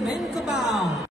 from